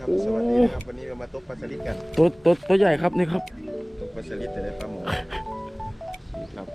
ครับสวัสดีนะครับวันนี้เรามาตกปลาสลิดกันตัวตัวตัวใหญ่ครับนี่ครับตกปลาสลิดแต่ได้ปลาหมอครับ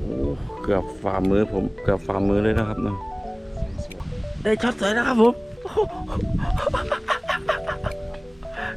โอ้เกือบฝ่ามือผมเกือบฝ่ามือเลยนะครับเนาะสวยได้ช็อตสวยแล้วครับผม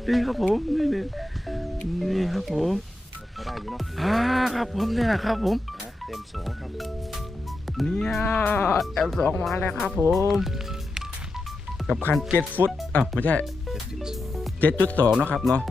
นี่ครับผมนี่นี่นี่ครับผมๆพอได้อยู่เนาะอ่าครับผมเนี่ยนะครับผมนะเต็มสองครับ เนี่ยเอลสองมาแล้วครับผม กับคันเจ็ดฟุตอะไม่ใช่เจ็ดจุดสองเจ็ดจุดสองเนาะครับเนาะ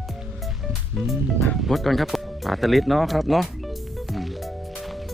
อืมอะพดก่อนครับปลาสลิดเนาะครับเนาะอืม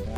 ได้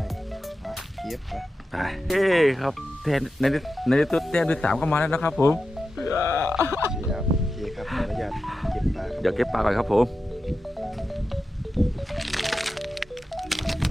ปลาเทียบนะไปเฮ้ครับแทนในที่ในที่ตัวแทนที่สามก็มาแล้วนะครับผมโอเคครับโอเคครับขออนุญาตเก็บปลาครับเดี๋ยวเก็บปลาก่อนครับผม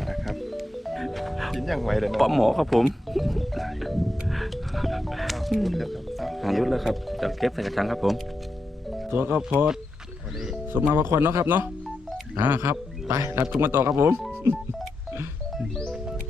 นะครับกินอย่างไวเลยเนาะปอมหมอครับผมเอาหมดแล้วครับเอาหารุดแล้วครับเดี๋ยวเก็บใส่กระชังครับผม ตัวก็พอดพอดีสมมาประควันเนาะครับเนาะอ่าครับ ไปรับชมกันต่อครับผม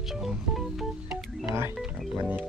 ชมไปครับวันนี้